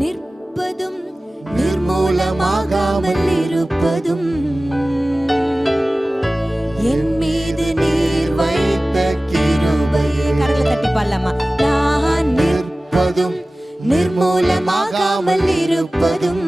நிற்பதும் நிர்மூலமாகாமல் இருப்பதும். என் மீது நீர் வைத்த கிருபையே கரங்களை தட்டி பாடலாமா? நான் நிற்பதும் நிர்மூலமாகாமல் இருப்பதும்.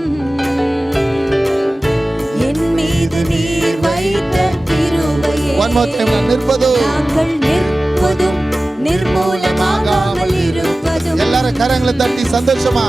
என் மீது நீர் வைத்த கிருபையே ஒன் மோர் டைம் நிற்பதோ நாங்கள் நிற்பதும் நிர்மூலமாகாமல் இருப்பதும். எல்லாரும் கரங்களை தட்டி சந்தோஷமா?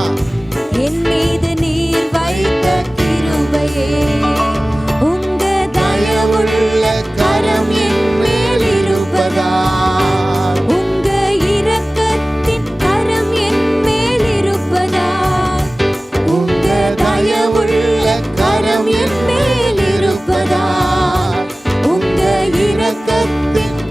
என் மீது நீ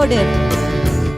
உசுரோடு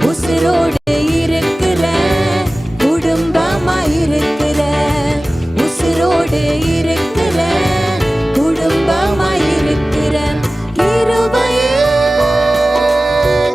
உசுரோடு இருக்கிற குடும்பமாய் இருக்கிற உசுரோடு இருக்கிற குடும்பமாய் இருக்கிற கிருபையே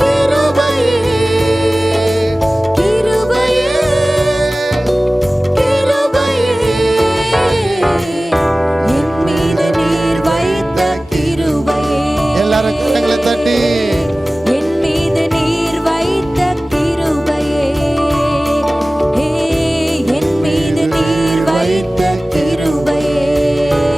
கிருபையே கிருபையே கிருபையே. என் மீது நீர் வைத்த கிருபையே. எல்லாரும் கரங்களை தட்டி.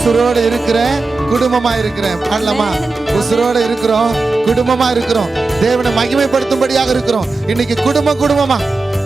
உசுரோடு இருக்கிறேன் குடும்பமா இருக்கிறேன். பாடலாமா? உசுரோடு இருக்கிறோம் குடும்பமா இருக்கிறோம். தேவனை மகிமைப்படுத்தும்படியாக இருக்கிறோம். இன்னைக்கு குடும்ப குடும்பமா?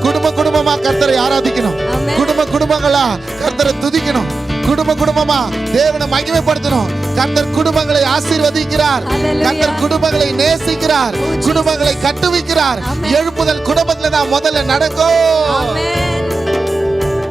குடும்ப குடும்பமா கர்த்தரை ஆராதிக்கணும். குடும்ப குடும்பங்களா? கர்த்தரை துதிக்கணும். குடும்ப குடும்பமா? தேவனை மகிமைப்படுத்தணும். கர்த்தர் குடும்பங்களை ஆசீர்வதிக்கிறார். கர்த்தர் குடும்பங்களை நேசிக்கிறார். குடும்பங்களை கட்டுவிக்கிறார். எழுப்புதல் குடும்பத்துல நான் முதல்ல நடக்கும்.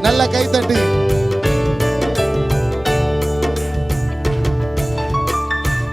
நல்ல கை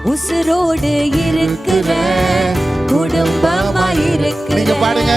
உசுரோடு இருக்கிற குடும்பமாயிருக்கிற நீங்க பாடுங்க.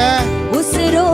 உசுரோடு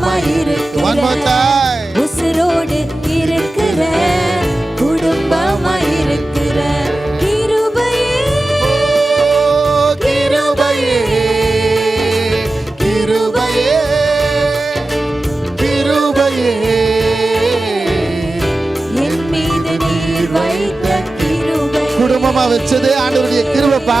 வச்சது ஆண்டவருடைய கிருபப்பா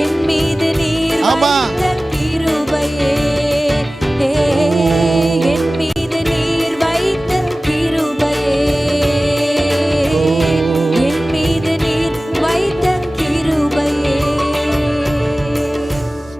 என் மீது நீர் ஆமா.